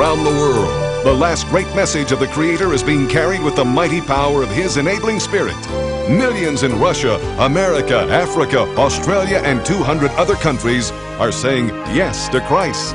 around the world. The last great message of the Creator is being carried with the mighty power of His enabling Spirit. Millions in Russia, America, Africa, Australia, and 200 other countries are saying yes to Christ.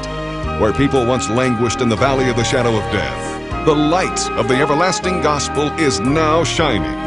Where people once languished in the valley of the shadow of death, the light of the everlasting gospel is now shining.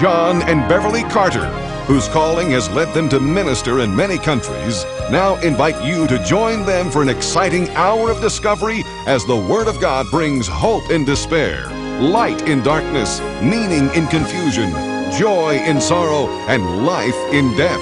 John and Beverly Carter, whose calling has led them to minister in many countries, now invite you to join them for an exciting hour of discovery as the Word of God brings hope in despair, light in darkness, meaning in confusion, joy in sorrow, and life in death.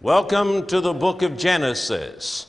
Welcome to the book of Genesis.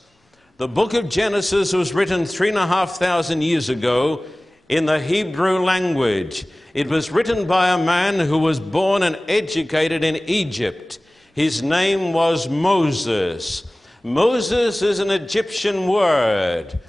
The book of Genesis was written three and a half thousand years ago in the Hebrew language. It was written by a man who was born and educated in Egypt. His name was Moses. Moses is an Egyptian word.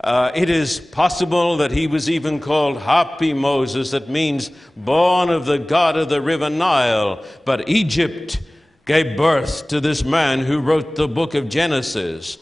Uh, it is possible that he was even called Happy Moses, that means born of the God of the river Nile. But Egypt gave birth to this man who wrote the book of Genesis.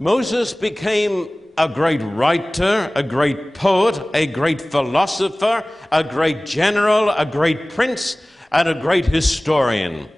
Moses became a great writer, a great poet, a great philosopher, a great general, a great prince, and a great historian.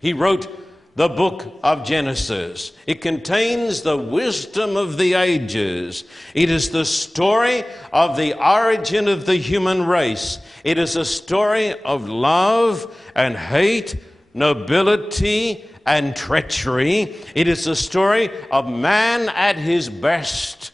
He wrote the book of Genesis. It contains the wisdom of the ages. It is the story of the origin of the human race. It is a story of love and hate nobility, and treachery. It is the story of man at his best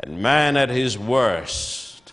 and man at his worst.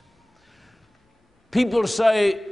People say,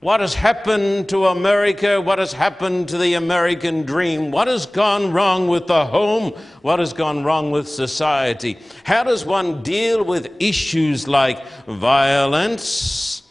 What has happened to America? What has happened to the American dream? What has gone wrong with the home? What has gone wrong with society? How does one deal with issues like violence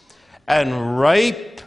and rape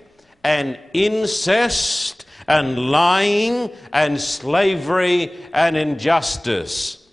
and incest and lying and slavery and injustice?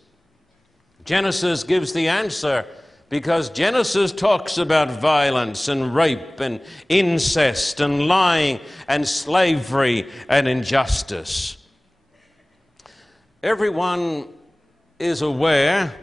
Genesis gives the answer because Genesis talks about violence and rape and incest and lying and slavery and injustice. Everyone is aware,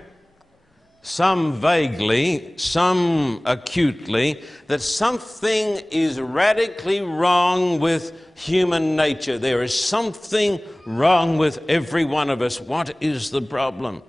some vaguely, some acutely, that something is radically wrong with human nature. There is something wrong with every one of us. What is the problem?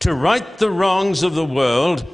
To right the wrongs of the world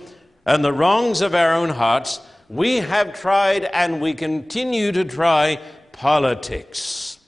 and the wrongs of our own hearts, we have tried and we continue to try politics.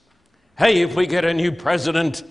Hey, if we get a new president,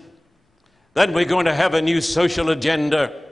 then we're going to have a new social agenda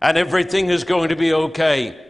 and everything is going to be okay.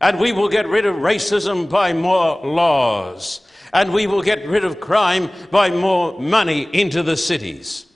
And we will get rid of racism by more laws and we will get rid of crime by more money into the cities.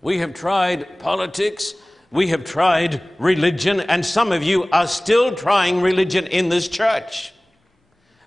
We have tried politics, we have tried religion, and some of you are still trying religion in this church.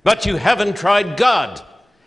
But you haven't tried God.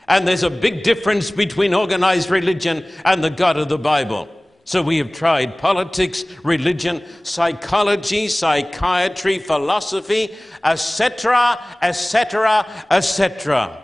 And there's a big difference between organized religion and the God of the Bible. So we have tried politics, religion, psychology, psychiatry, philosophy, etc., etc., etc.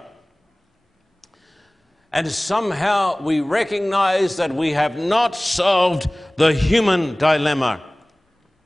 And somehow we recognize that we have not solved the human dilemma.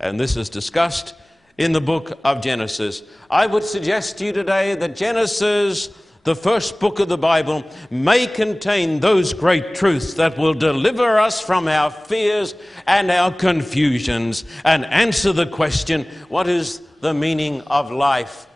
And this is discussed in the book of Genesis. I would suggest to you today that Genesis, the first book of the Bible, may contain those great truths that will deliver us from our fears and our confusions and answer the question what is the meaning of life.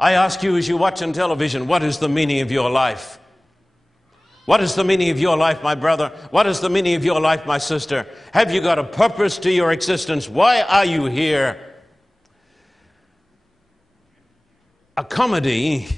I ask you as you watch on television, what is the meaning of your life? What is the meaning of your life, my brother? What is the meaning of your life, my sister? Have you got a purpose to your existence? Why are you here? A comedy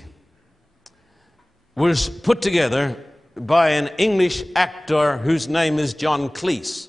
was put together by an English actor whose name is John Cleese.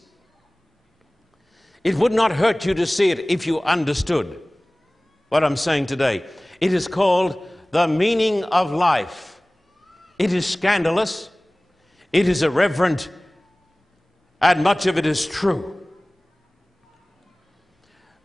It would not hurt you to see it if you understood what I'm saying today. It is called The Meaning of Life. It is scandalous, it is irreverent, and much of it is true.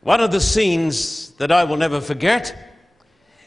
One of the scenes that I will never forget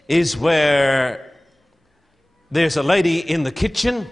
is where there's a lady in the kitchen.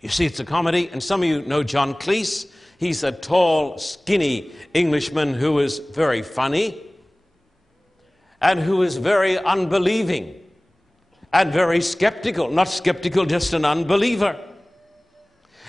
You see, it's a comedy, and some of you know John Cleese. He's a tall, skinny Englishman who is very funny and who is very unbelieving and very skeptical. Not skeptical, just an unbeliever.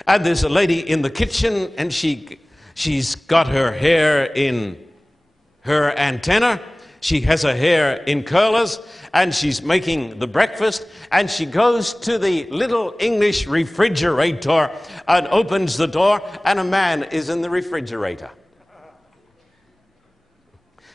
And there's a lady in the kitchen, and she, she's got her hair in her antenna. She has her hair in curlers, and she's making the breakfast. And she goes to the little English refrigerator and opens the door, and a man is in the refrigerator.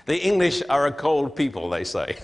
The English are a cold people, they say.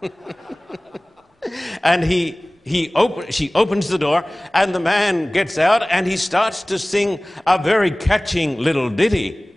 and he, he she opens the door, and the man gets out and he starts to sing a very catching little ditty.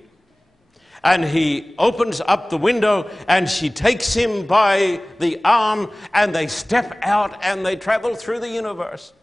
And he opens up the window and she takes him by the arm and they step out and they travel through the universe.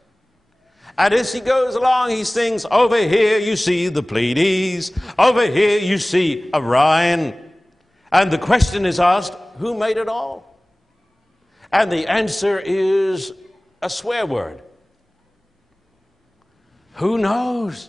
And as he goes along, he sings, Over here you see the Pleiades, over here you see Orion. And the question is asked, Who made it all? And the answer is a swear word. Who knows?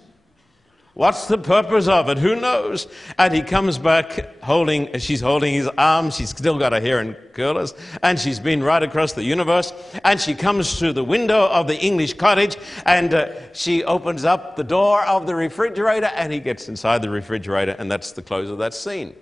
What's the purpose of it? Who knows? And he comes back holding, she's holding his arm. She's still got her hair in curlers. And she's been right across the universe. And she comes through the window of the English cottage and uh, she opens up the door of the refrigerator and he gets inside the refrigerator. And that's the close of that scene.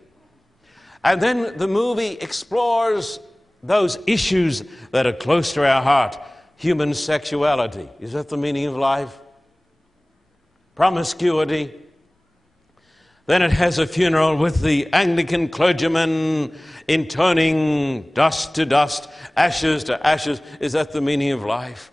And then the movie explores those issues that are close to our heart human sexuality. Is that the meaning of life? Promiscuity. Then it has a funeral with the Anglican clergyman intoning dust to dust, ashes to ashes. Is that the meaning of life?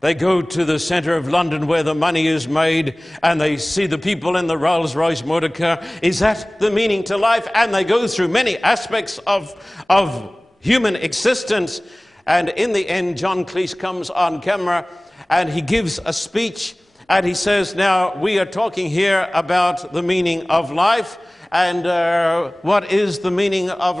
They go to the center of London where the money is made and they see the people in the Rolls Royce motor car. Is that the meaning to life? And they go through many aspects of, of human existence. And in the end, John Cleese comes on camera and he gives a speech and he says, Now, we are talking here about the meaning of life. And uh, what is the meaning of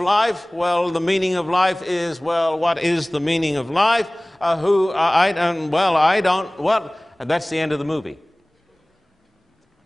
life? Well, the meaning of life is, well, what is the meaning of life? Uh, who, uh, I don't, well, I don't, what? And that's the end of the movie.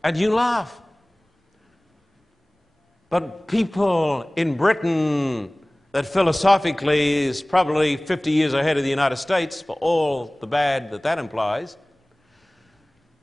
And you laugh. But people in Britain that philosophically is probably 50 years ahead of the United States for all the bad that that implies.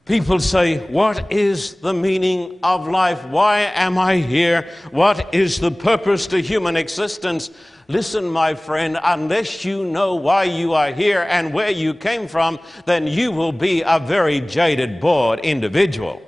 People say, What is the meaning of life? Why am I here? What is the purpose to human existence? Listen, my friend, unless you know why you are here and where you came from, then you will be a very jaded, bored individual.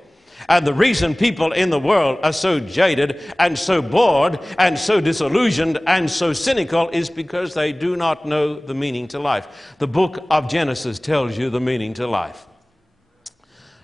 And the reason people in the world are so jaded and so bored and so disillusioned and so cynical is because they do not know the meaning to life. The book of Genesis tells you the meaning to life.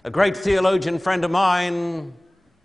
A great theologian friend of mine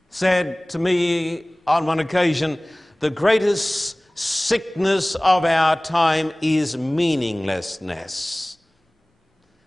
said to me on one occasion, The greatest sickness of our time is meaninglessness.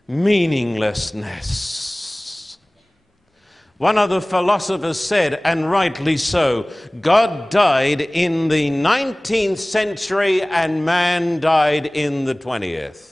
Meaninglessness. One of the philosophers said, and rightly so, God died in the 19th century and man died in the 20th.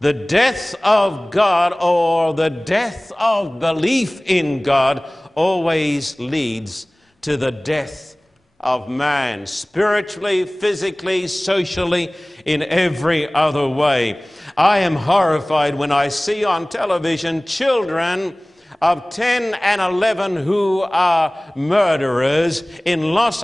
The death of God or the death of belief in God always leads to the death of man, spiritually, physically, socially, in every other way. I am horrified when I see on television children of 10 and 11 who are murderers. In Los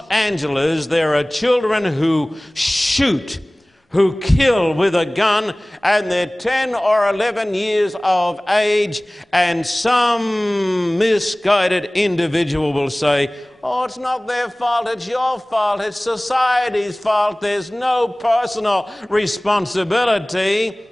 Angeles, there are children who shoot, who kill with a gun, and they're 10 or 11 years of age, and some misguided individual will say, Oh, it's not their fault, it's your fault, it's society's fault. There's no personal responsibility.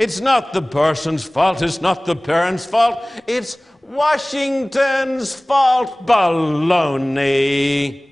It's not the person's fault, it's not the parent's fault, it's Washington's fault baloney.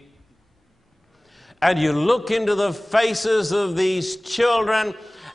And you look into the faces of these children,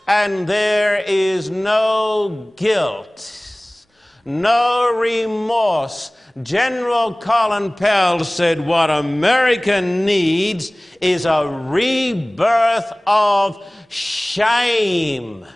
and there is no guilt, no remorse, General Colin Powell said what America needs is a rebirth of shame.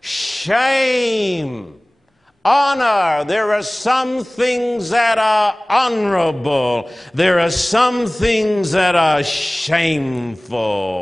Shame. Honor. There are some things that are honorable. There are some things that are shameful.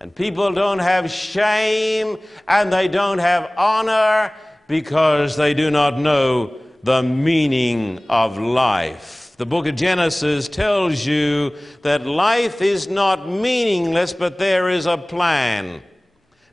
And people don't have shame and they don't have honor because they do not know the meaning of life. The book of Genesis tells you that life is not meaningless, but there is a plan.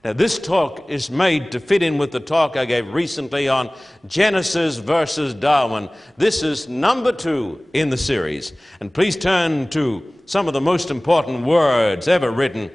Now, this talk is made to fit in with the talk I gave recently on Genesis versus Darwin. This is number two in the series. And please turn to some of the most important words ever written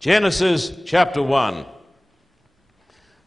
Genesis chapter 1.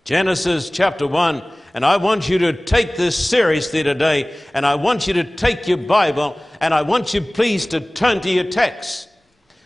Genesis chapter 1. And I want you to take this seriously today, and I want you to take your Bible, and I want you, please, to turn to your text.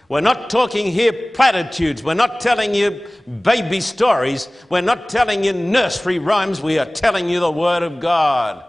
We're not talking here platitudes. We're not telling you baby stories. We're not telling you nursery rhymes. We are telling you the Word of God.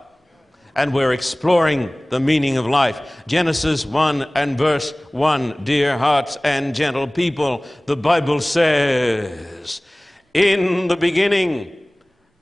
And we're exploring the meaning of life. Genesis 1 and verse 1 Dear hearts and gentle people, the Bible says, In the beginning,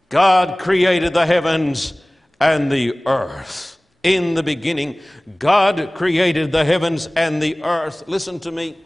God created the heavens and the earth. In the beginning, God created the heavens and the earth. Listen to me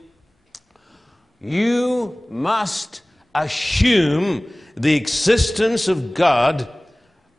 you must assume the existence of God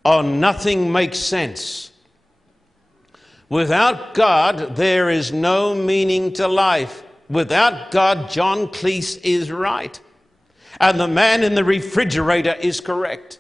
or nothing makes sense. Without God, there is no meaning to life. Without God, John Cleese is right. And the man in the refrigerator is correct.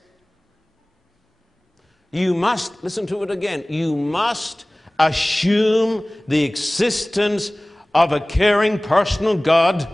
You must, listen to it again, you must assume the existence of a caring personal God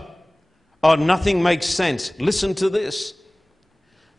or nothing makes sense. Listen to this.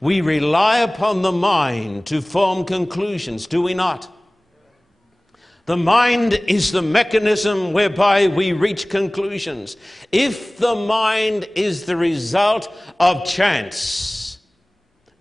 We rely upon the mind to form conclusions, do we not? The mind is the mechanism whereby we reach conclusions. If the mind is the result of chance,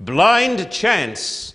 blind chance,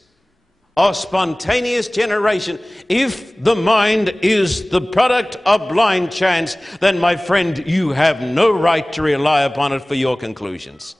or spontaneous generation, if the mind is the product of blind chance, then, my friend, you have no right to rely upon it for your conclusions.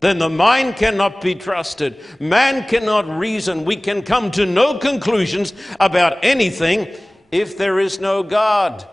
Then the mind cannot be trusted. Man cannot reason. We can come to no conclusions about anything if there is no God.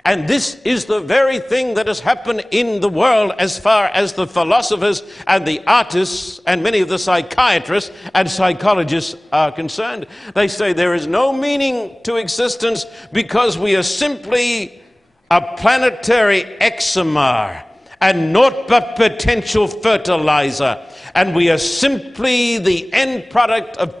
And this is the very thing that has happened in the world as far as the philosophers and the artists and many of the psychiatrists and psychologists are concerned. They say there is no meaning to existence because we are simply a planetary ExoMar and not but potential fertilizer. And we are simply the end product of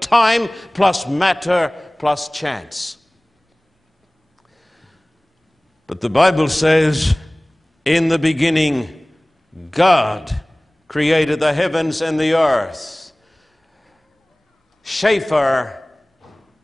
time plus matter plus chance. But the Bible says, in the beginning, God created the heavens and the earth. Schaeffer,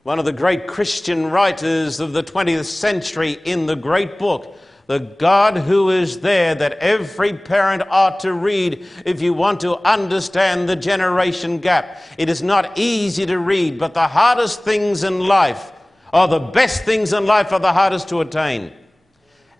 one of the great Christian writers of the 20th century, in the great book, The God Who Is There, that every parent ought to read if you want to understand the generation gap. It is not easy to read, but the hardest things in life, are the best things in life, are the hardest to attain.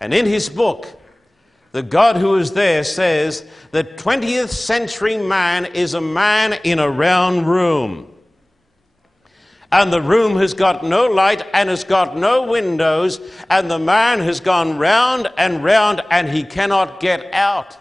And in his book, the God who is there says that 20th century man is a man in a round room. And the room has got no light and has got no windows, and the man has gone round and round and he cannot get out.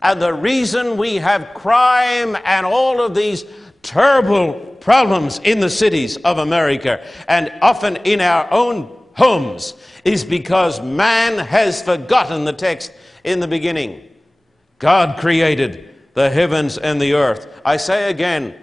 And the reason we have crime and all of these terrible problems in the cities of America and often in our own homes is because man has forgotten the text in the beginning. God created the heavens and the earth. I say again,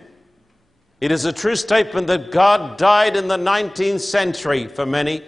it is a true statement that God died in the 19th century for many,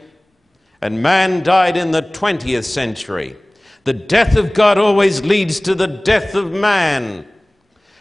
and man died in the 20th century. The death of God always leads to the death of man.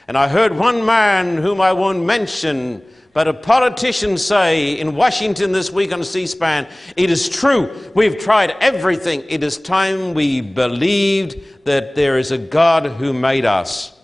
And I heard one man whom I won't mention but a politician say in Washington this week on C SPAN, it is true, we've tried everything. It is time we believed that there is a God who made us.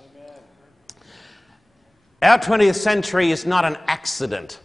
Our 20th century is not an accident.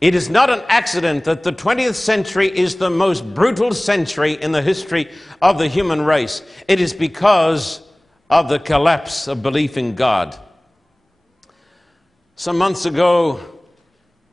It is not an accident that the 20th century is the most brutal century in the history of the human race. It is because of the collapse of belief in God. Some months ago,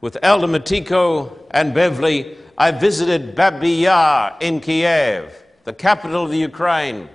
with Elder Matiko and Beverly, I visited Babi Yar in Kiev, the capital of the Ukraine.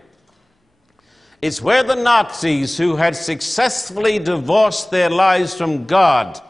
It's where the Nazis, who had successfully divorced their lives from God,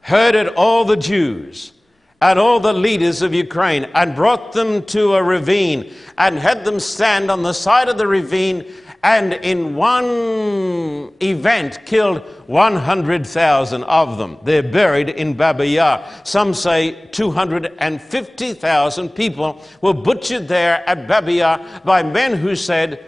herded all the Jews and all the leaders of Ukraine and brought them to a ravine and had them stand on the side of the ravine and in one event killed 100,000 of them. They're buried in Babi Yar. Some say 250,000 people were butchered there at Babi Yar by men who said,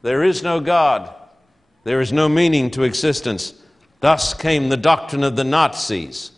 There is no God, there is no meaning to existence. Thus came the doctrine of the Nazis.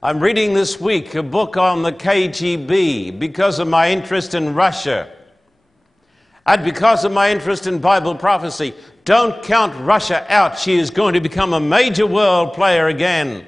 I'm reading this week a book on the KGB because of my interest in Russia and because of my interest in Bible prophecy. Don't count Russia out. She is going to become a major world player again.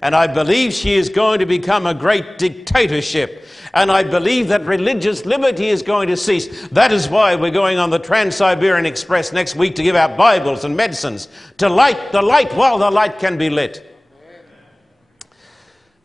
And I believe she is going to become a great dictatorship. And I believe that religious liberty is going to cease. That is why we're going on the Trans Siberian Express next week to give out Bibles and medicines to light the light while the light can be lit.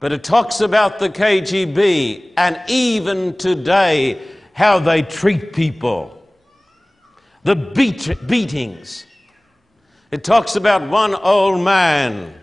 But it talks about the KGB and even today how they treat people, the beat- beatings. It talks about one old man.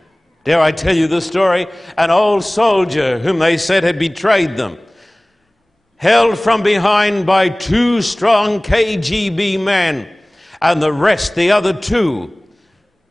Dare I tell you the story? An old soldier whom they said had betrayed them held from behind by two strong KGB men, and the rest, the other two,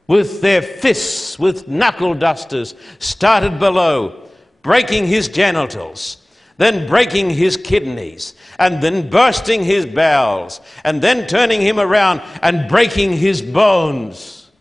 with their fists, with knuckle dusters, started below, breaking his genitals, then breaking his kidneys, and then bursting his bowels, and then turning him around and breaking his bones.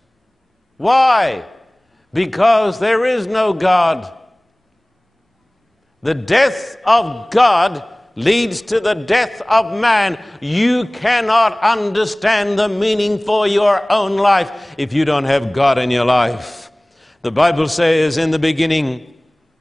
Why? Because there is no God. The death of God leads to the death of man. You cannot understand the meaning for your own life if you don't have God in your life. The Bible says, In the beginning,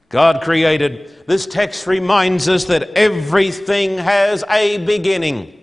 God created. This text reminds us that everything has a beginning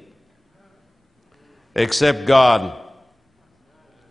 except God.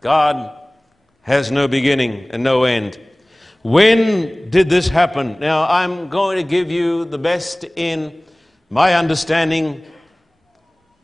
God has no beginning and no end. When did this happen? Now, I'm going to give you the best in my understanding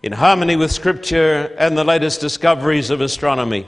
in harmony with Scripture and the latest discoveries of astronomy.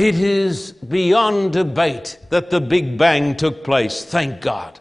It is beyond debate that the Big Bang took place, thank God.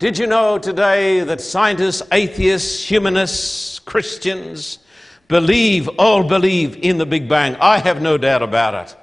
Did you know today that scientists, atheists, humanists, Christians believe, all believe in the Big Bang? I have no doubt about it.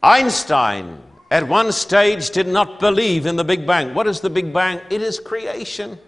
Einstein, at one stage, did not believe in the Big Bang. What is the Big Bang? It is creation,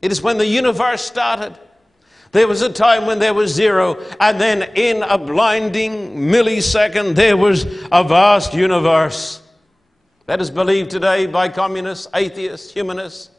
it is when the universe started. There was a time when there was zero, and then in a blinding millisecond, there was a vast universe. That is believed today by communists, atheists, humanists.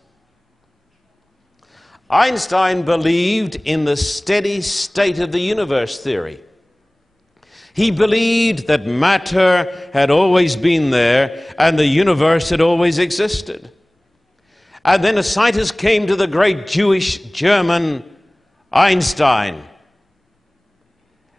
Einstein believed in the steady state of the universe theory. He believed that matter had always been there and the universe had always existed. And then a scientist came to the great Jewish German Einstein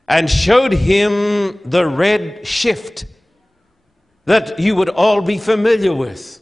and showed him the red shift that you would all be familiar with.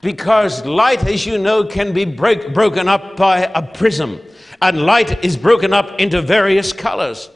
Because light, as you know, can be break, broken up by a prism, and light is broken up into various colors.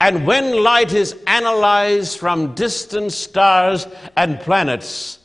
And when light is analyzed from distant stars and planets,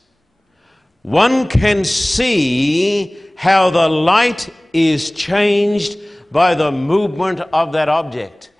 one can see how the light is changed by the movement of that object.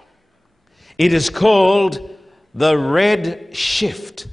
It is called the red shift.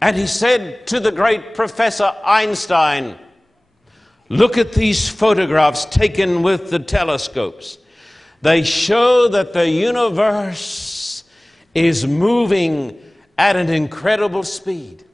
And he said to the great Professor Einstein, Look at these photographs taken with the telescopes. They show that the universe is moving at an incredible speed.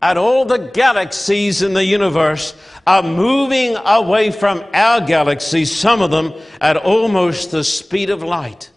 And all the galaxies in the universe are moving away from our galaxy, some of them at almost the speed of light.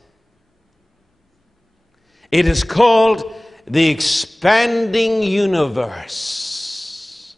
It is called the expanding universe.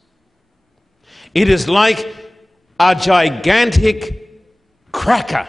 It is like a gigantic cracker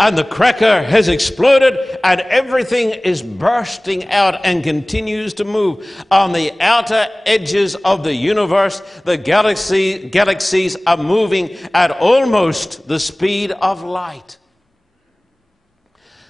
and the cracker has exploded, and everything is bursting out and continues to move. On the outer edges of the universe, the galaxy, galaxies are moving at almost the speed of light.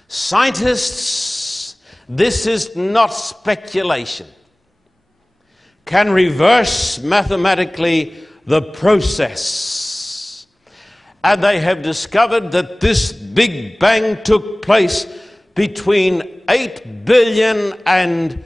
Scientists, this is not speculation, can reverse mathematically the process and they have discovered that this Big Bang took place between 8 billion and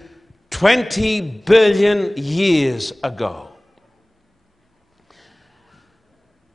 20 billion years ago.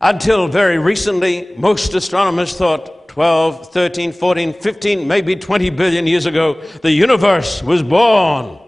Until very recently, most astronomers thought 12, 13, 14, 15, maybe 20 billion years ago, the universe was born.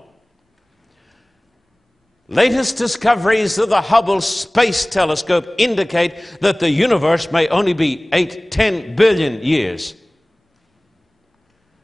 Latest discoveries of the Hubble Space Telescope indicate that the universe may only be 8, 10 billion years.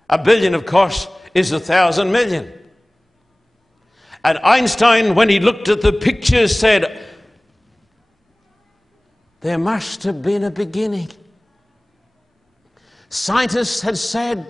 A billion, of course, is a thousand million. And Einstein, when he looked at the pictures, said, There must have been a beginning. Scientists had said,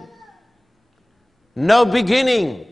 No beginning.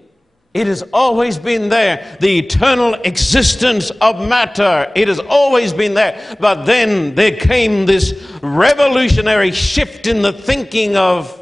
It has always been there. The eternal existence of matter. It has always been there. But then there came this revolutionary shift in the thinking of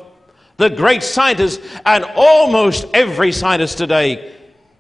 the great scientists, and almost every scientist today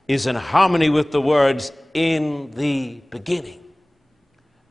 is in harmony with the words, in the beginning.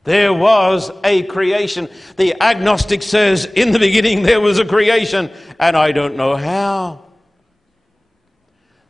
There was a creation. The agnostic says, in the beginning there was a creation, and I don't know how.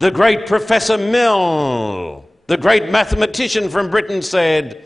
The great Professor Milne, the great mathematician from Britain, said,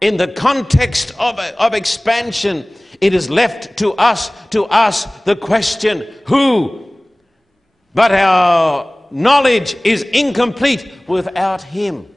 in the context of, of expansion, it is left to us to ask the question, who? But our knowledge is incomplete without him.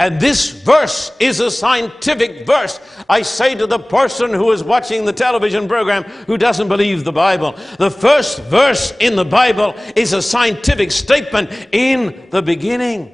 And this verse is a scientific verse. I say to the person who is watching the television program who doesn't believe the Bible, the first verse in the Bible is a scientific statement in the beginning.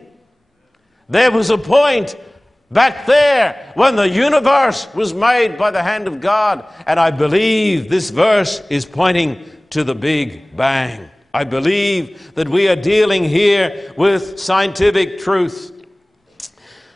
There was a point back there when the universe was made by the hand of God, and I believe this verse is pointing to the Big Bang. I believe that we are dealing here with scientific truth.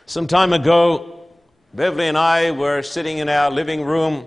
Some time ago, Beverly and I were sitting in our living room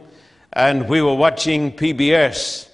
and we were watching PBS.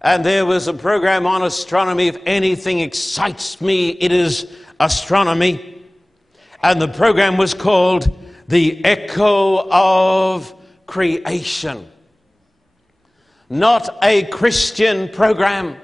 And there was a program on astronomy. If anything excites me, it is astronomy. And the program was called The Echo of Creation. Not a Christian program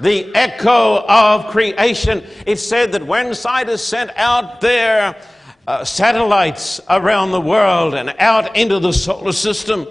the echo of creation. It said that when scientists sent out their uh, satellites around the world and out into the solar system,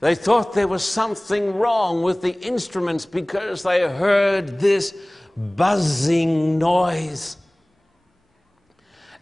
they thought there was something wrong with the instruments because they heard this buzzing noise.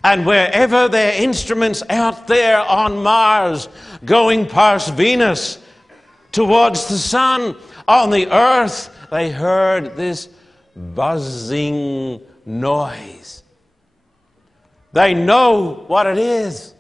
And wherever their instruments out there on Mars, going past Venus, towards the sun, on the earth, they heard this buzzing noise. They know what it is.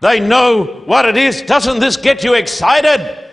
They know what it is. Doesn't this get you excited?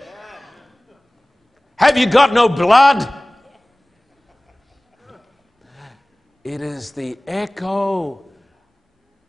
Have you got no blood? It is the echo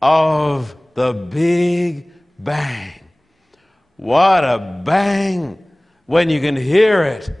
of the Big Bang. What a bang! When you can hear it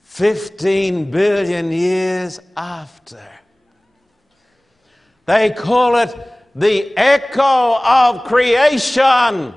15 billion years after. They call it the echo of creation.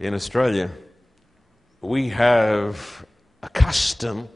In Australia, we have a custom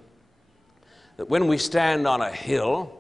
that when we stand on a hill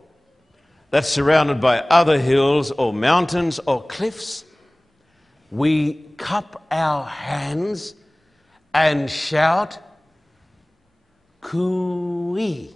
that's surrounded by other hills or mountains or cliffs, we cup our hands and shout, Cooey.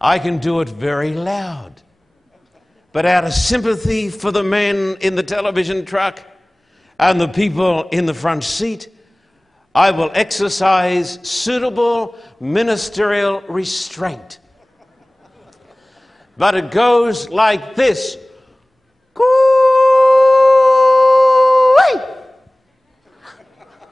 I can do it very loud. But out of sympathy for the men in the television truck and the people in the front seat, I will exercise suitable ministerial restraint. But it goes like this Coo-ee.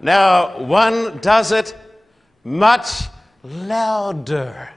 Now, one does it much louder.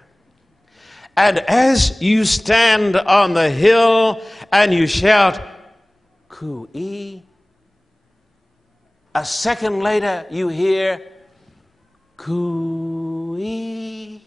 And as you stand on the hill and you shout, Coo-ee, a second later you hear, Coo-ee.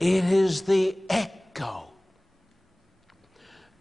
It is the echo.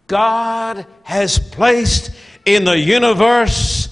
God has placed in the universe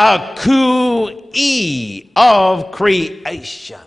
a coo-ee of creation.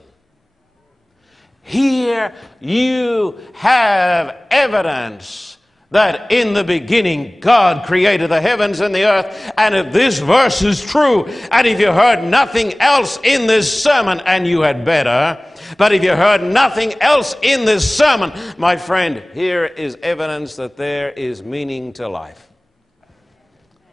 Here you have evidence that in the beginning God created the heavens and the earth. And if this verse is true, and if you heard nothing else in this sermon, and you had better, but if you heard nothing else in this sermon, my friend, here is evidence that there is meaning to life.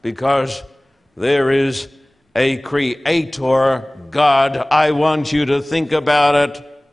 Because there is a creator God. I want you to think about it.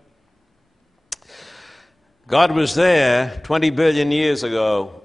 God was there 20 billion years ago.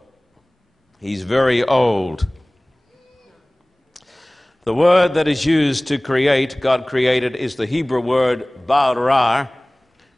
He's very old. The word that is used to create, God created, is the Hebrew word bara,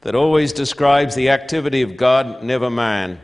that always describes the activity of God, never man.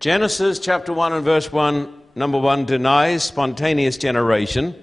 Genesis chapter 1 and verse 1, number 1, denies spontaneous generation,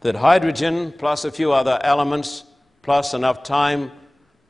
that hydrogen plus a few other elements plus enough time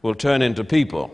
will turn into people.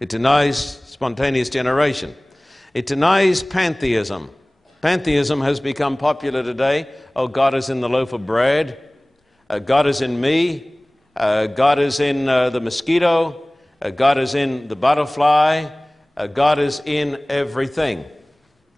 It denies spontaneous generation. It denies pantheism. Pantheism has become popular today. Oh, God is in the loaf of bread. Uh, God is in me. Uh, God is in uh, the mosquito. Uh, God is in the butterfly. Uh, God is in everything.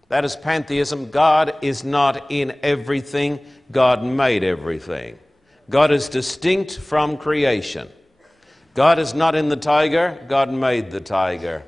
That is pantheism. God is not in everything. God made everything. God is distinct from creation. God is not in the tiger. God made the tiger.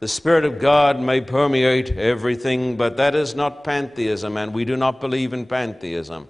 The Spirit of God may permeate everything, but that is not pantheism, and we do not believe in pantheism.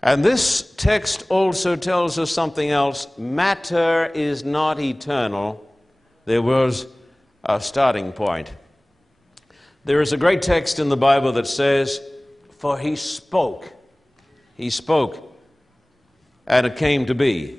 And this text also tells us something else. Matter is not eternal. There was a starting point. There is a great text in the Bible that says, For he spoke. He spoke, and it came to be.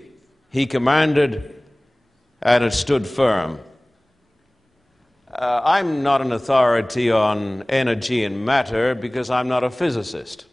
He commanded, and it stood firm. Uh, I'm not an authority on energy and matter because I'm not a physicist.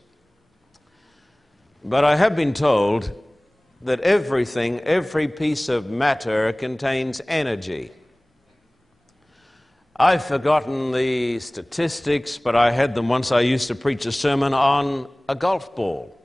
But I have been told that everything, every piece of matter contains energy. I've forgotten the statistics, but I had them once. I used to preach a sermon on a golf ball.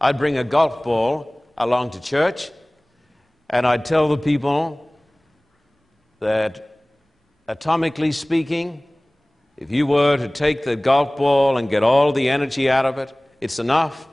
I'd bring a golf ball along to church, and I'd tell the people that, atomically speaking, if you were to take the golf ball and get all the energy out of it, it's enough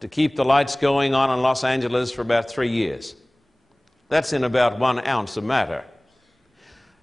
to keep the lights going on in Los Angeles for about three years. That's in about one ounce of matter.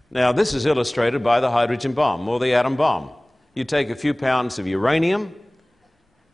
Now, this is illustrated by the hydrogen bomb or the atom bomb. You take a few pounds of uranium,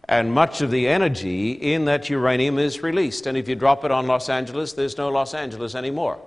and much of the energy in that uranium is released. And if you drop it on Los Angeles, there's no Los Angeles anymore.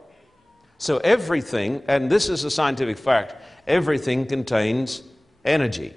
So, everything, and this is a scientific fact, everything contains energy.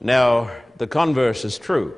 Now, the converse is true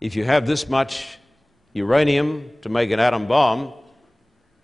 if you have this much uranium to make an atom bomb,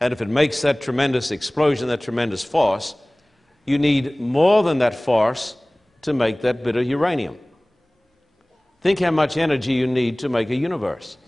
and if it makes that tremendous explosion, that tremendous force, you need more than that force to make that bit of uranium. Think how much energy you need to make a universe.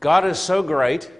God is so great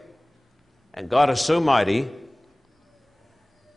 and God is so mighty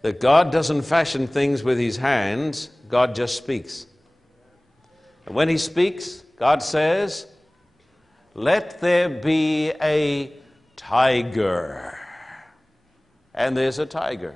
that God doesn't fashion things with his hands, God just speaks. And when he speaks, God says, Let there be a tiger. And there's a tiger.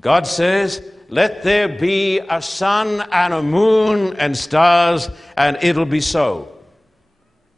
God says, Let there be a sun and a moon and stars, and it'll be so.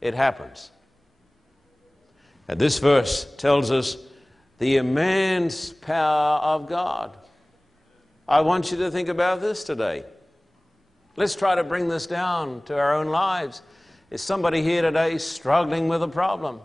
It happens. And this verse tells us the immense power of God. I want you to think about this today. Let's try to bring this down to our own lives. Is somebody here today struggling with a problem?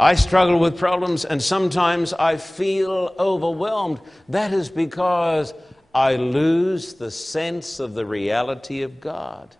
I struggle with problems and sometimes I feel overwhelmed. That is because I lose the sense of the reality of God.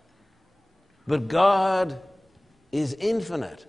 But God is infinite.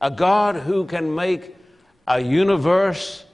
A God who can make a universe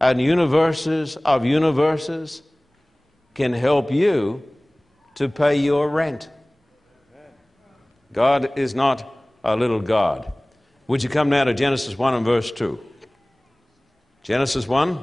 and universes of universes can help you to pay your rent. God is not a little God. Would you come now to Genesis 1 and verse 2? Genesis 1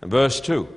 and verse 2.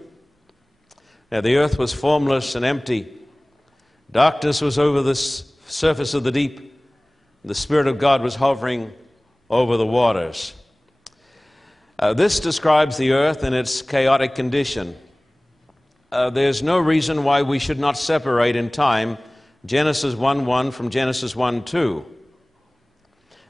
Now the earth was formless and empty. Darkness was over the surface of the deep. The Spirit of God was hovering over the waters. Uh, this describes the earth in its chaotic condition. Uh, there's no reason why we should not separate in time Genesis 1 1 from Genesis 1 2.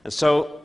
And so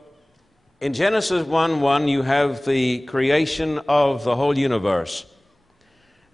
in Genesis 1 1, you have the creation of the whole universe.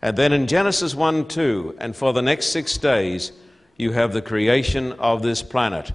And then in Genesis 1 2, and for the next six days, you have the creation of this planet.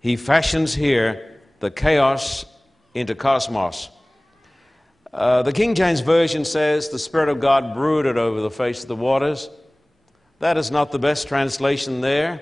He fashions here the chaos into cosmos. Uh, the King James Version says the Spirit of God brooded over the face of the waters. That is not the best translation there.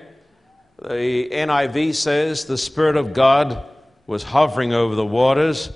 The NIV says the Spirit of God was hovering over the waters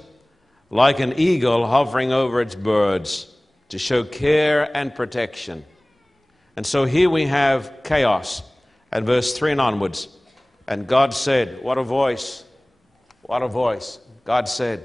like an eagle hovering over its birds to show care and protection. And so here we have chaos at verse 3 and onwards. And God said, What a voice! What a voice! God said,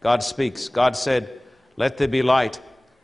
God speaks. God said, Let there be light.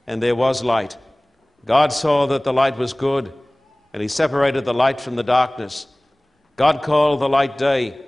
And there was light. God saw that the light was good, and He separated the light from the darkness. God called the light day,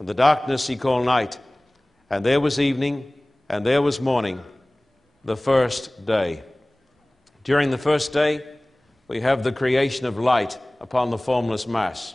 and the darkness He called night. And there was evening, and there was morning, the first day. During the first day, we have the creation of light upon the formless mass.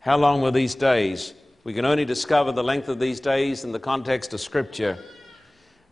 How long were these days? We can only discover the length of these days in the context of Scripture.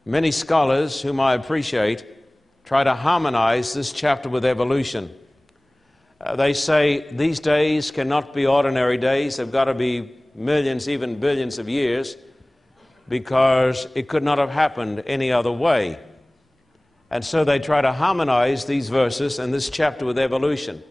Many scholars, whom I appreciate, try to harmonize this chapter with evolution. Uh, they say these days cannot be ordinary days, they've got to be millions, even billions of years, because it could not have happened any other way. And so they try to harmonize these verses and this chapter with evolution.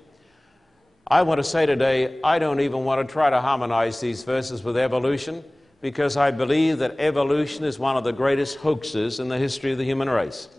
I want to say today, I don't even want to try to harmonize these verses with evolution because I believe that evolution is one of the greatest hoaxes in the history of the human race.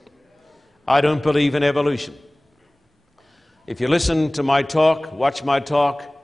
I don't believe in evolution. If you listen to my talk, watch my talk,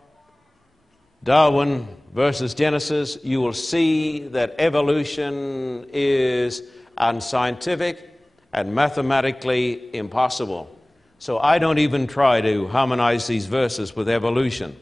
Darwin versus Genesis, you will see that evolution is unscientific and mathematically impossible. So I don't even try to harmonize these verses with evolution.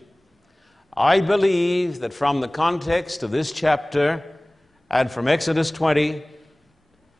I believe that from the context of this chapter and from Exodus 20,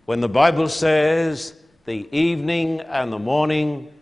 when the Bible says the evening and the morning,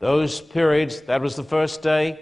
those periods, that was the first day,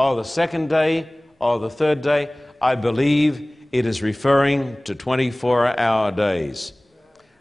or the second day, or the third day, I believe it is referring to 24 hour days.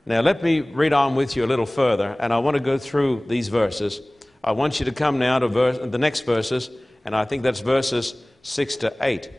Now, let me read on with you a little further, and I want to go through these verses. I want you to come now to verse, the next verses, and I think that's verses 6 to 8.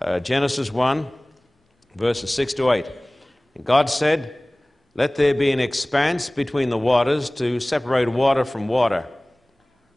Uh, Genesis 1, verses 6 to 8. And God said, Let there be an expanse between the waters to separate water from water.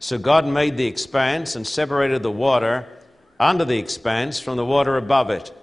So God made the expanse and separated the water under the expanse from the water above it.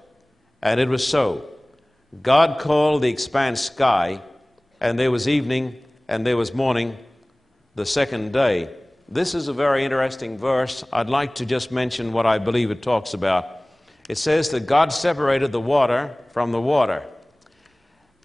And it was so. God called the expanse sky and there was evening, and there was morning the second day. This is a very interesting verse. I'd like to just mention what I believe it talks about. It says that God separated the water from the water.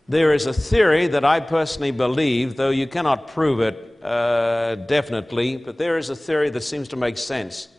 There is a theory that I personally believe, though you cannot prove it uh, definitely, but there is a theory that seems to make sense.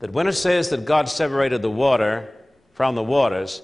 That when it says that God separated the water from the waters,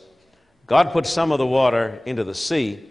God put some of the water into the sea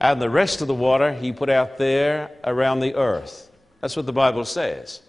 and the rest of the water he put out there around the earth. That's what the Bible says.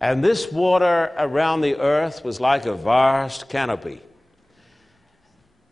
And this water around the earth was like a vast canopy.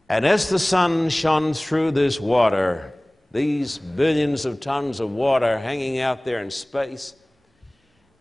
And as the sun shone through this water, these billions of tons of water hanging out there in space,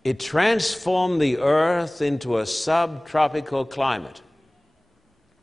it transformed the earth into a subtropical climate.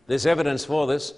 There's evidence for this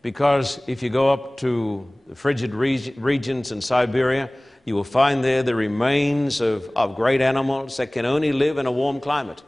because if you go up to the frigid regions in Siberia, you will find there the remains of, of great animals that can only live in a warm climate.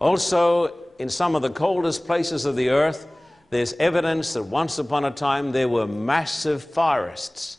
Also, in some of the coldest places of the earth, there's evidence that once upon a time there were massive forests.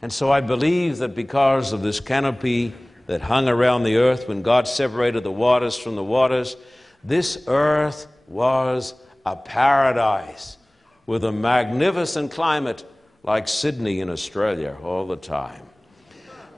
And so I believe that because of this canopy that hung around the earth when God separated the waters from the waters, this earth was a paradise with a magnificent climate like Sydney in Australia all the time.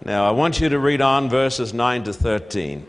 Now, I want you to read on verses 9 to 13.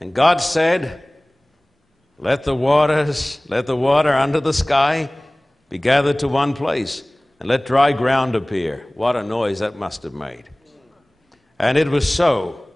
And God said, Let the waters, let the water under the sky be gathered to one place, and let dry ground appear. What a noise that must have made. And it was so.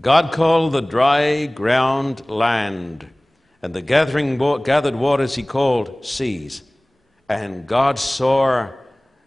God called the dry ground land, and the gathering, gathered waters he called seas. And God saw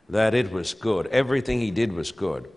that it was good. Everything he did was good.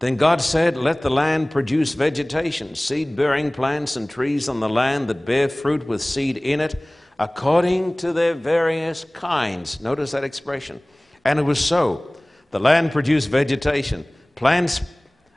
Then God said, Let the land produce vegetation, seed bearing plants and trees on the land that bear fruit with seed in it, according to their various kinds. Notice that expression. And it was so. The land produced vegetation, plants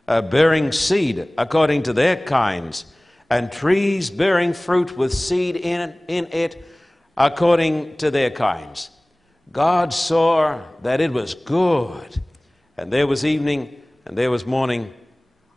uh, bearing seed according to their kinds, and trees bearing fruit with seed in it, in it according to their kinds. God saw that it was good, and there was evening and there was morning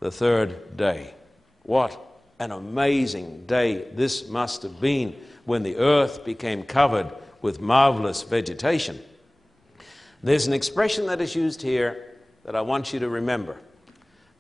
the third day. What an amazing day this must have been when the earth became covered with marvelous vegetation. There's an expression that is used here that I want you to remember.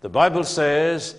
The Bible says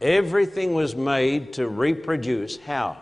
everything was made to reproduce how?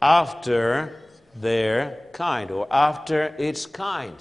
After their kind or after its kind.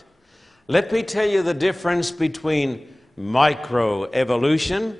Let me tell you the difference between microevolution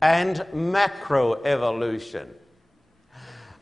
and macroevolution.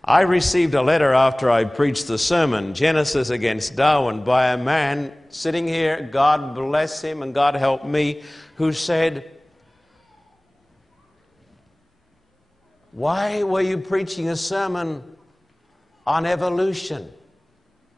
I received a letter after I preached the sermon, Genesis Against Darwin, by a man sitting here, God bless him and God help me, who said, Why were you preaching a sermon on evolution?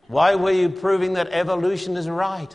Why were you proving that evolution is right?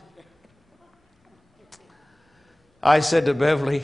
I said to Beverly,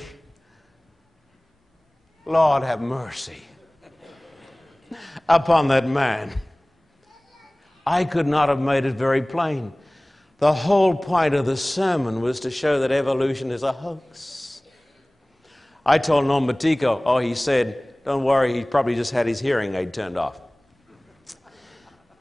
Lord, have mercy upon that man. I could not have made it very plain. The whole point of the sermon was to show that evolution is a hoax. I told Norm Matico, oh, he said, don't worry, he probably just had his hearing aid turned off.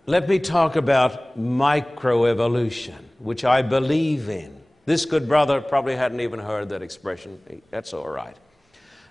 Let me talk about microevolution, which I believe in. This good brother probably hadn't even heard that expression. That's all right.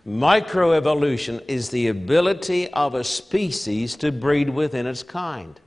Microevolution is the ability of a species to breed within its kind.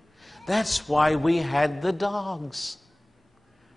That's why we had the dogs.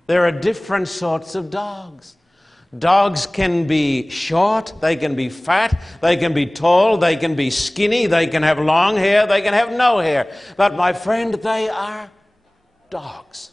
There are different sorts of dogs. Dogs can be short, they can be fat, they can be tall, they can be skinny, they can have long hair, they can have no hair. But my friend, they are dogs.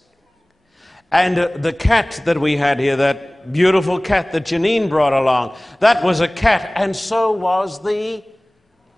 And uh, the cat that we had here, that beautiful cat that Janine brought along, that was a cat, and so was the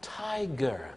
tiger.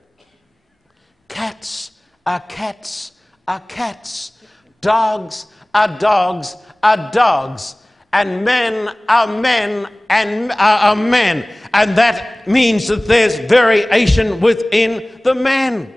Cats are cats are cats. Dogs are dogs are dogs. And men are men and are men. And that means that there's variation within the men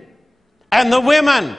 and the women.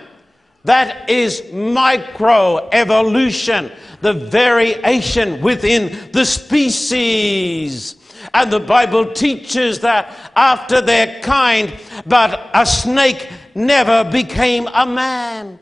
That is microevolution, the variation within the species. And the Bible teaches that after their kind, but a snake never became a man,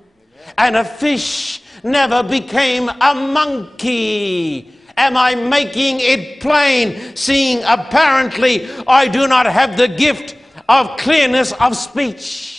and a fish never became a monkey. Am I making it plain, seeing apparently I do not have the gift of clearness of speech?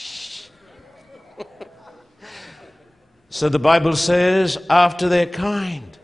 So the Bible says, after their kind.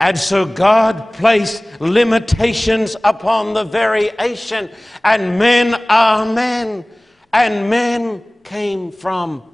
And so God placed limitations upon the variation, and men are men, and men came from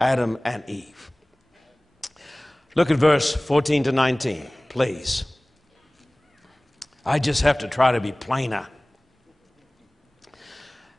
Adam and Eve. Look at verse 14 to 19, please. I just have to try to be plainer.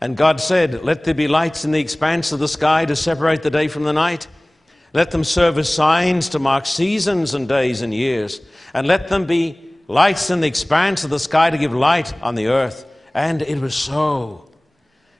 And God said, Let there be lights in the expanse of the sky to separate the day from the night. Let them serve as signs to mark seasons and days and years. And let them be lights in the expanse of the sky to give light on the earth. And it was so.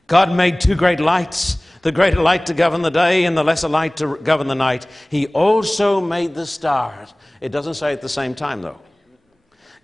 God made two great lights the greater light to govern the day and the lesser light to govern the night. He also made the stars. It doesn't say at the same time, though.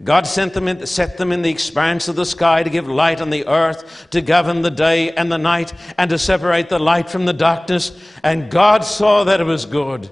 God sent them in, set them in the expanse of the sky to give light on the earth, to govern the day and the night, and to separate the light from the darkness. And God saw that it was good.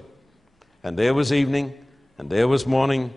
And there was evening, and there was morning,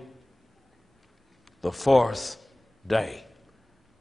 the fourth day.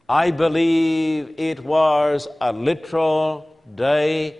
I believe it was a literal day,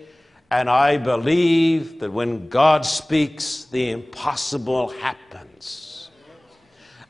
and I believe that when God speaks, the impossible happens.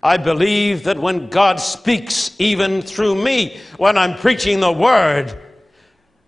I believe that when God speaks, even through me, when I'm preaching the Word,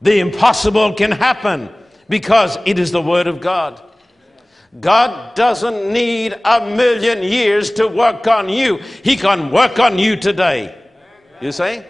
the impossible can happen because it is the Word of God. God doesn't need a million years to work on you, He can work on you today. You see?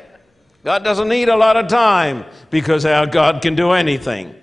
God doesn't need a lot of time because our God can do anything.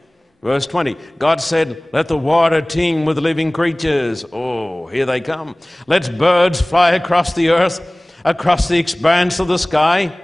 Verse 20 God said, Let the water teem with living creatures. Oh, here they come. Let birds fly across the earth, across the expanse of the sky.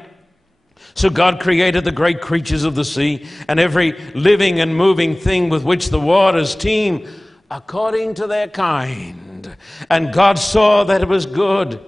So God created the great creatures of the sea and every living and moving thing with which the waters teem according to their kind. And God saw that it was good.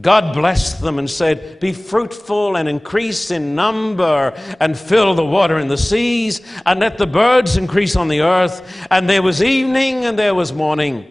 God blessed them and said, Be fruitful and increase in number and fill the water in the seas and let the birds increase on the earth. And there was evening and there was morning,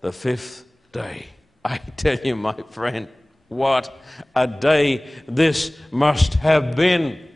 the fifth day. I tell you, my friend, what a day this must have been.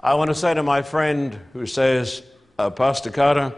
I want to say to my friend who says, uh, Pastor Carter,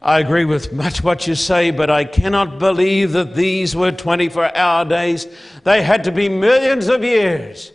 I agree with much what you say, but I cannot believe that these were 24 hour days. They had to be millions of years.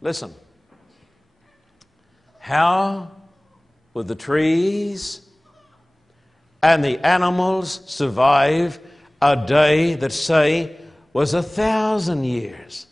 Listen. How would the trees and the animals survive a day that, say, was a thousand years?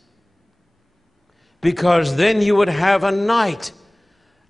Because then you would have a night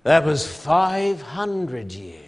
that was 500 years.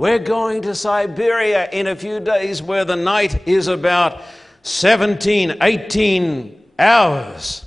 We're going to Siberia in a few days where the night is about 17, 18 hours.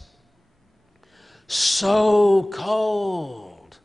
So cold.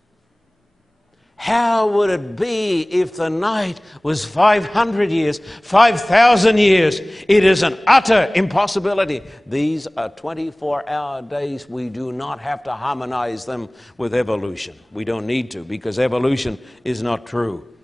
How would it be if the night was 500 years, 5,000 years? It is an utter impossibility. These are 24 hour days. We do not have to harmonize them with evolution. We don't need to because evolution is not true.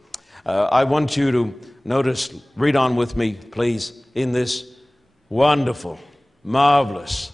Uh, I want you to notice, read on with me, please, in this wonderful, marvelous,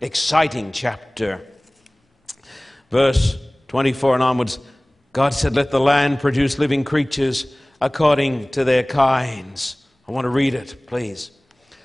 exciting chapter. Verse 24 and onwards God said, Let the land produce living creatures according to their kinds. I want to read it, please.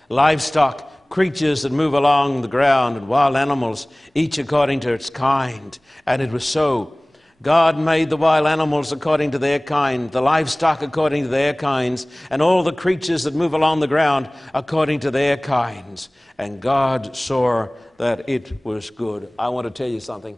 Livestock, creatures that move along the ground, and wild animals, each according to its kind. And it was so. God made the wild animals according to their kind, the livestock according to their kinds, and all the creatures that move along the ground according to their kinds. And God saw that it was good. I want to tell you something.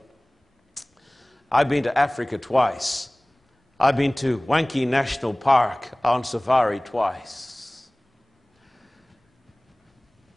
I've been to Africa twice. I've been to Hwange National Park on safari twice.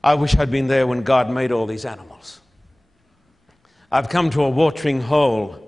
I wish I'd been there when God made all these animals. I've come to a watering hole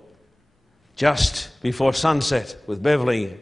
just before sunset with Beverly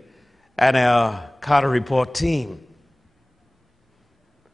and our Carter Report team.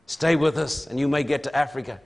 Stay with us, and you may get to Africa.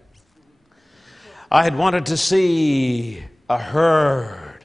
I had wanted to see a herd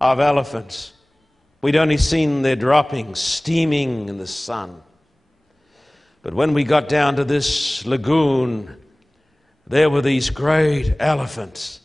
of elephants. We'd only seen their droppings steaming in the sun. But when we got down to this lagoon, there were these great elephants.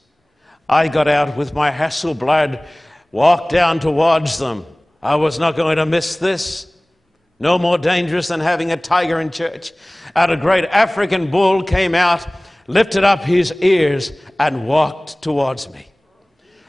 I got out with my Hasselblad walked down towards them. I was not going to miss this. No more dangerous than having a tiger in church. And a great African bull came out, lifted up his ears, and walked towards me.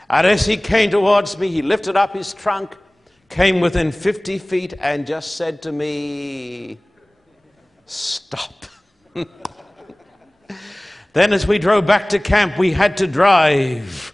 And as he came towards me, he lifted up his trunk, came within 50 feet, and just said to me, Stop. then, as we drove back to camp, we had to drive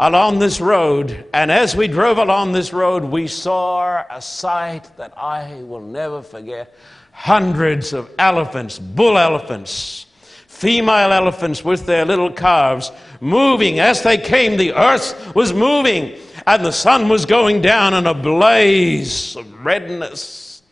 along this road. And as we drove along this road, we saw a sight that I will never forget hundreds of elephants, bull elephants, female elephants with their little calves moving. As they came, the earth was moving, and the sun was going down in a blaze of redness.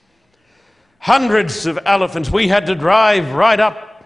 Hundreds of elephants. We had to drive right up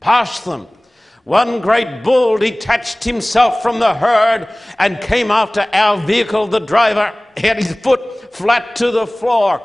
past them. One great bull detached himself from the herd and came after our vehicle. The driver had his foot flat to the floor.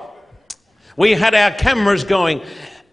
We had our cameras going.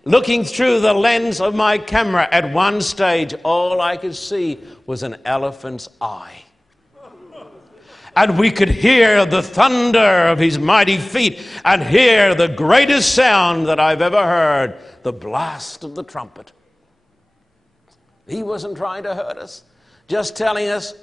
Looking through the lens of my camera, at one stage, all I could see was an elephant's eye. And we could hear the thunder of his mighty feet and hear the greatest sound that I've ever heard the blast of the trumpet. He wasn't trying to hurt us, just telling us,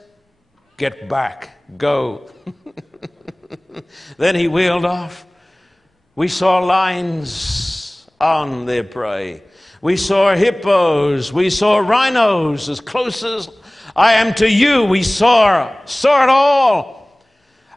get back, go. then he wheeled off. We saw lions on their prey. We saw hippos. We saw rhinos as close as I am to you. We saw, saw it all.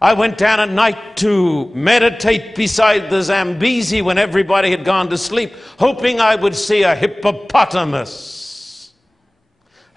I went down at night to meditate beside the Zambezi when everybody had gone to sleep, hoping I would see a hippopotamus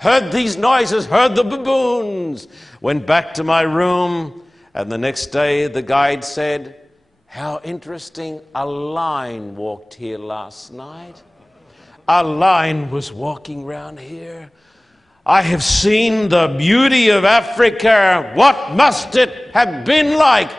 heard these noises, heard the baboons, went back to my room, and the next day the guide said, How interesting, a lion walked here last night. A lion was walking round here. I have seen the beauty of Africa. What must it have been like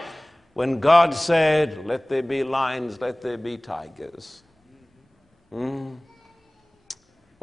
when God said, Let there be lions, let there be tigers? Hmm.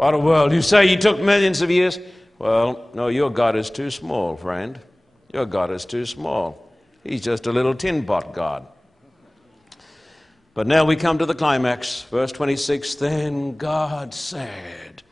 What a world. You say he took millions of years? Well, no, your God is too small, friend. Your God is too small. He's just a little tin pot God. But now we come to the climax. Verse 26 Then God said,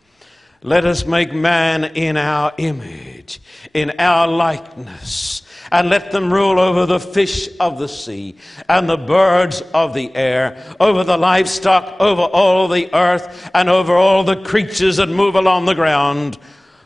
Let us make man in our image, in our likeness and let them rule over the fish of the sea and the birds of the air, over the livestock, over all the earth, and over all the creatures that move along the ground.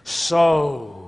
So,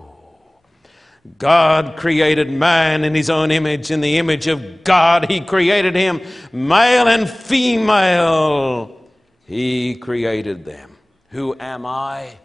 God created man in his own image. In the image of God, he created him. Male and female, he created them. Who am I?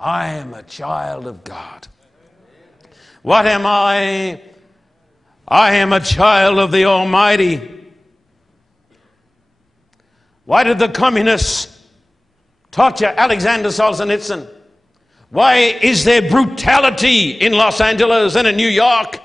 I am a child of God. What am I? I am a child of the Almighty. Why did the communists torture Alexander Solzhenitsyn? Why is there brutality in Los Angeles and in New York?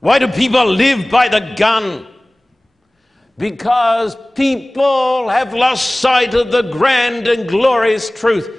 Why do people live by the gun? Because people have lost sight of the grand and glorious truth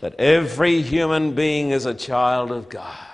that every human being is a child of God.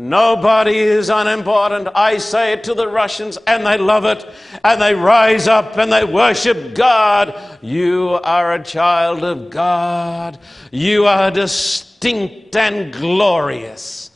Nobody is unimportant. I say it to the Russians, and they love it, and they rise up and they worship God. You are a child of God. You are distinct and glorious.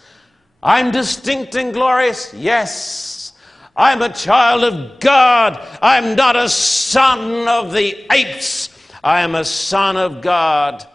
I'm distinct and glorious? Yes. I'm a child of God. I'm not a son of the apes. I am a son of God.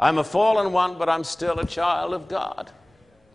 I'm a fallen one, but I'm still a child of God.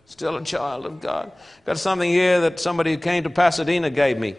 Still a child of God. Got something here that somebody who came to Pasadena gave me.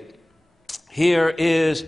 Here is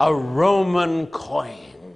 a Roman coin,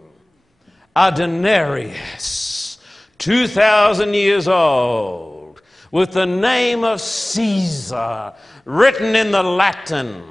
a denarius, 2,000 years old, with the name of Caesar written in the Latin.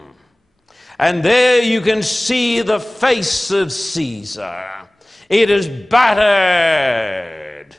And there you can see the face of Caesar. It is battered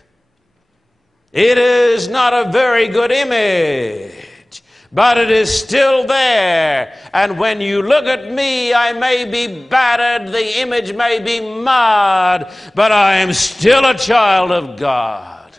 it is not a very good image, but it is still there. And when you look at me, I may be battered, the image may be marred, but I am still a child of God.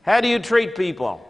How do you treat people?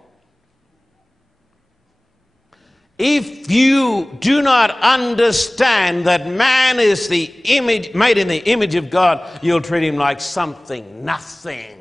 If you do not understand that man is the image, made in the image of God, you'll treat him like something, nothing.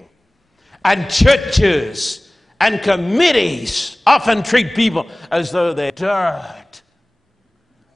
And churches and committees often treat people as though they're dirt.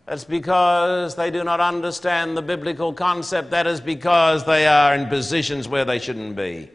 That's because they do not understand the biblical concept. That is because they are in positions where they shouldn't be.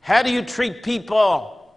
How do you treat people?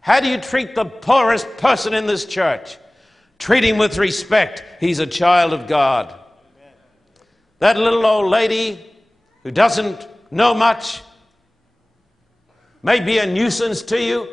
How do you treat the poorest person in this church? Treat him with respect. He's a child of God. That little old lady who doesn't know much may be a nuisance to you.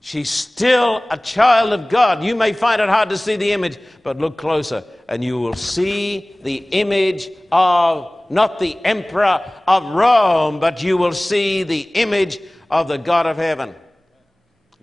She's still a child of God. You may find it hard to see the image, but look closer and you will see the image of not the emperor of Rome, but you will see the image of the God of heaven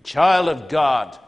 child of God.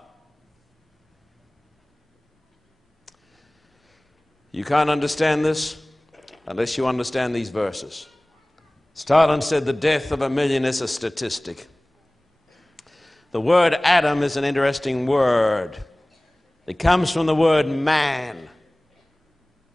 You can't understand this unless you understand these verses. Stalin said the death of a million is a statistic. The word Adam is an interesting word. It comes from the word man.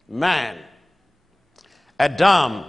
Man. Adam.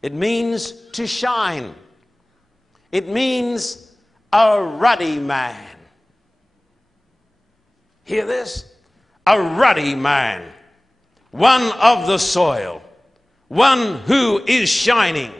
It means to shine. It means a ruddy man. Hear this? A ruddy man, one of the soil, one who is shining,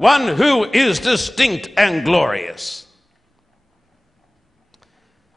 one who is distinct and glorious.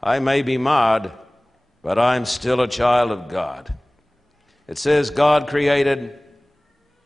I may be marred, but I'm still a child of God. It says God created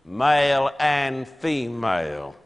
male and female.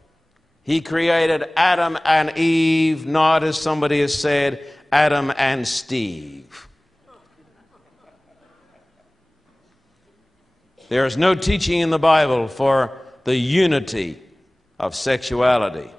He created Adam and Eve, not as somebody has said, Adam and Steve. There is no teaching in the Bible for the unity of sexuality.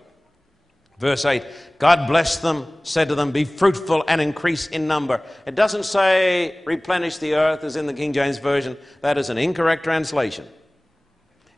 Verse 8 God blessed them, said to them, Be fruitful and increase in number. It doesn't say replenish the earth as in the King James Version. That is an incorrect translation.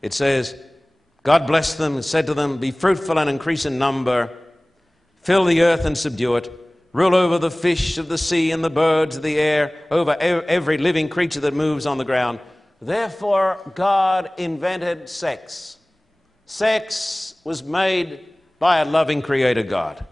It says, God blessed them and said to them, Be fruitful and increase in number, fill the earth and subdue it, rule over the fish of the sea and the birds of the air, over every living creature that moves on the ground. Therefore, God invented sex. Sex was made by a loving Creator God.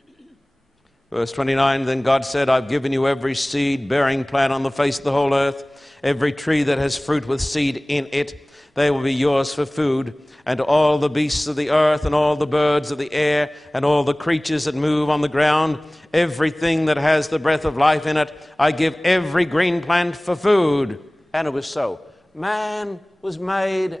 Verse 29 Then God said, I've given you every seed bearing plant on the face of the whole earth, every tree that has fruit with seed in it. They will be yours for food and all the beasts of the earth, and all the birds of the air, and all the creatures that move on the ground, everything that has the breath of life in it. I give every green plant for food. And it was so. Man was made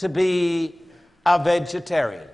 to be a vegetarian.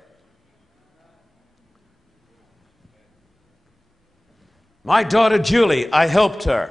My daughter Julie, I helped her.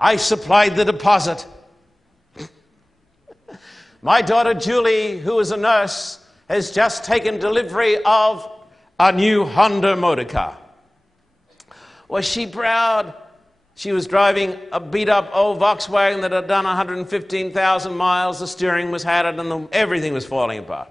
I supplied the deposit. My daughter Julie, who is a nurse, has just taken delivery of a new Honda motor car. Was she proud? She was driving a beat up old Volkswagen that had done 115,000 miles. The steering was hatted and the, everything was falling apart.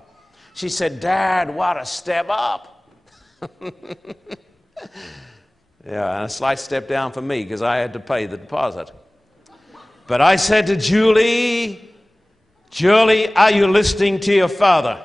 She said, Dad, what a step up. yeah, and a slight step down for me because I had to pay the deposit. But I said to Julie, Julie, are you listening to your father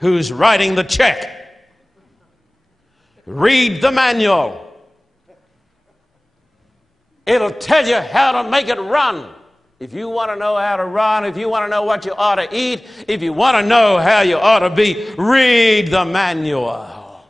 who's writing the check? Read the manual. It'll tell you how to make it run. If you want to know how to run, if you want to know what you ought to eat, if you want to know how you ought to be, read the manual.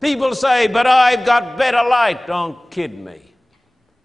People say, but I've got better light. Don't kid me.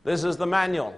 This is the manual.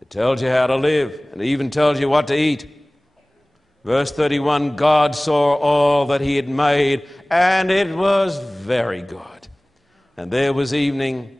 It tells you how to live, and it even tells you what to eat. Verse 31 God saw all that he had made, and it was very good. And there was evening,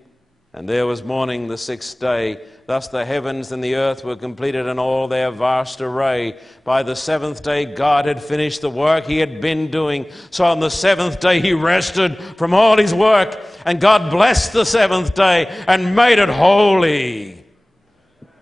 and there was morning the sixth day. Thus the heavens and the earth were completed in all their vast array. By the seventh day, God had finished the work he had been doing. So on the seventh day, he rested from all his work, and God blessed the seventh day and made it holy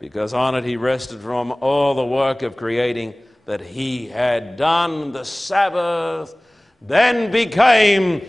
because on it he rested from all the work of creating that he had done. The Sabbath then became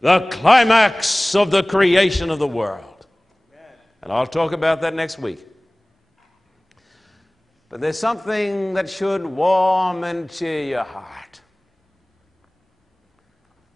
the climax of the creation of the world. And I'll talk about that next week. But there's something that should warm and cheer your heart.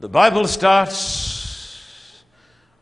The Bible starts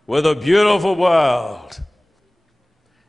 with a beautiful world.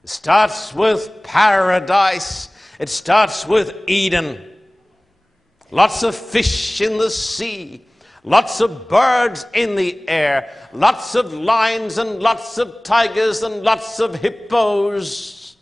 It starts with paradise. It starts with Eden. Lots of fish in the sea. Lots of birds in the air. Lots of lions and lots of tigers and lots of hippos.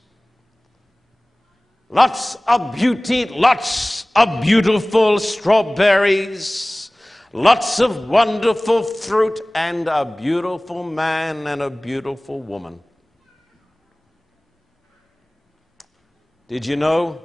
Lots of beauty, lots of beautiful strawberries. Lots of wonderful fruit and a beautiful man and a beautiful woman. Did you know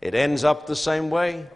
it ends up the same way?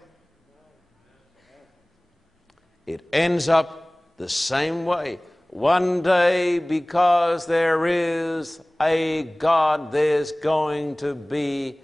It ends up the same way. One day, because there is a God, there's going to be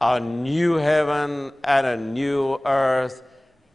a new heaven and a new earth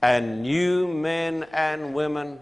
and new men and women.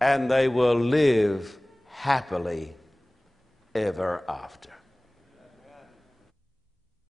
And they will live happily ever after.